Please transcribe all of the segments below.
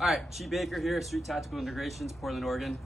All right, Chi Baker here, Street Tactical Integrations, Portland, Oregon.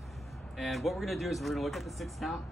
And what we're gonna do is we're gonna look at the six count,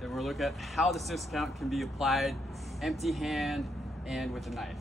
then we're gonna look at how the six count can be applied empty hand and with a knife.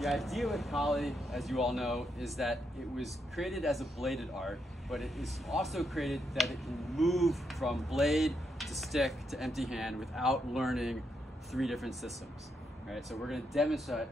The idea with Kali, as you all know, is that it was created as a bladed art, but it is also created that it can move from blade to stick to empty hand without learning three different systems. All right, so we're going to demonstrate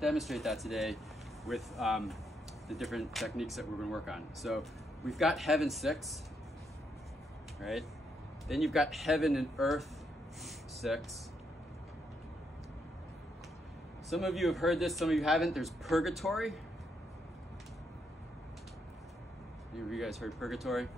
demonstrate that today with um, the different techniques that we're to work on. So we've got heaven six, right? Then you've got heaven and earth six. Some of you have heard this, some of you haven't. There's purgatory. Any of you guys heard purgatory?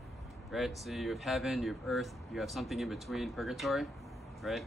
Right? So you have heaven, you have earth, you have something in between purgatory, right?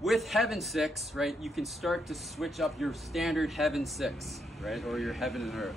With heaven six, right, you can start to switch up your standard heaven six, right, or your heaven and earth.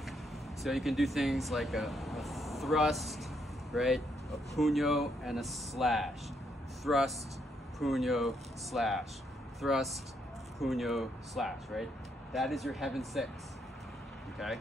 So you can do things like a, a thrust, right, a puño and a slash. Thrust, puño, slash. Thrust, puño, slash, right? That is your heaven six, okay?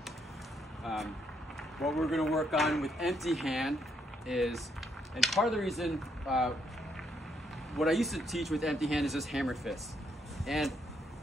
Um, what we're gonna work on with empty hand is, and part of the reason uh, what I used to teach with empty hand is just hammer fist. And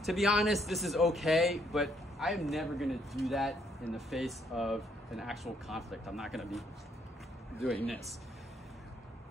to be honest, this is okay, but I'm never gonna do that in the face of an actual conflict. I'm not gonna be doing this.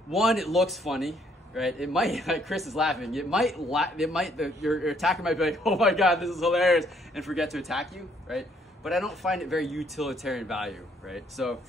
One, it looks funny, right? It might, like Chris is laughing, it might, la- it might, the, your, your attacker might be like, oh my God, this is hilarious, and forget to attack you, right? But I don't find it very utilitarian value, right? So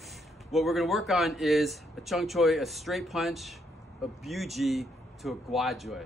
what we're gonna work on is a chung choi, a straight punch, a buji, to a guajoy.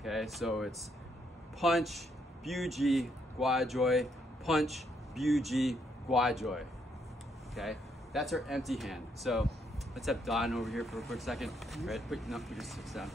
Okay, so it's punch, buji, guajoy, punch, buji, guajoy. Okay, that's our empty hand. So let's have Don over here for a quick second. Mm-hmm. Right, put, no, put your six down.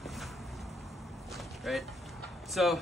Right, so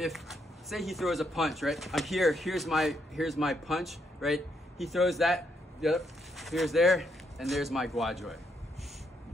if say he throws a punch, right? I'm here. Here's my here's my punch, right? He throws that. Yep. Here's there, and there's my guajoy.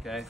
Okay,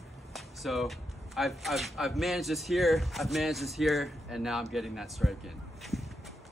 so I've, I've, I've managed this here, I've managed this here, and now I'm getting that strike in.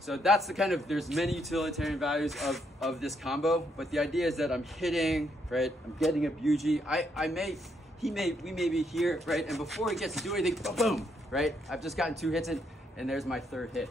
So that's the kind of, there's many utilitarian values of, of this combo, but the idea is that I'm hitting, right, I'm getting a buji. I, I may, he may, we may be here, right, and before he gets to do anything, boom, boom, right? I've just gotten two hits in, and there's my third hit.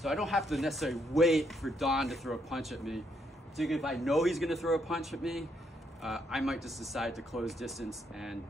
So I don't have to necessarily wait for Don to throw a punch at me. So if I know he's gonna throw a punch at me, uh, I might just decide to close distance and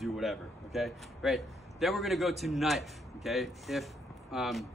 do whatever, okay? Right, then we're gonna go to knife, okay? If, um,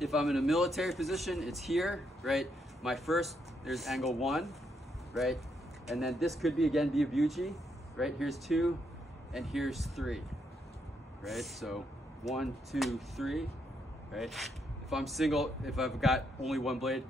if I'm in a military position, it's here, right? My first, there's angle one, right? And then this could be, again, be a buji, right? Here's two, and here's three, right? So one, two, three, right? If I'm single, if I've got only one blade,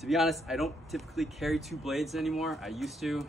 to be honest, I don't typically carry two blades anymore. I used to,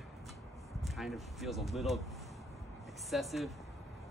kind of feels a little excessive,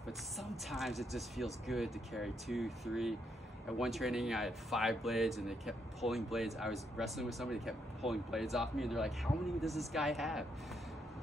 but sometimes it just feels good to carry two, three. At one training, I had five blades and they kept pulling blades. I was wrestling with somebody, they kept pulling blades off me, and they're like, How many does this guy have?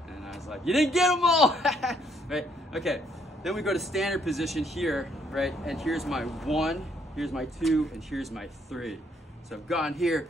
And I was like, You didn't get them all! right? Okay. Then we go to standard position here, right? And here's my one, here's my two, and here's my three. So I've gone here,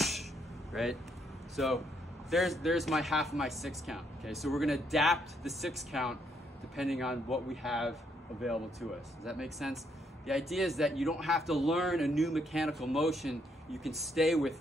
right? So there's there's my half of my six count. Okay, so we're gonna adapt the six count depending on what we have available to us. Does that make sense? The idea is that you don't have to learn a new mechanical motion. You can stay with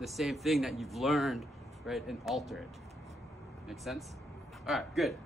the same thing that you've learned, right, and alter it. Make sense? All right, good.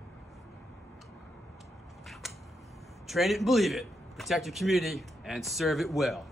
Train it and believe it. Protect your community and serve it well.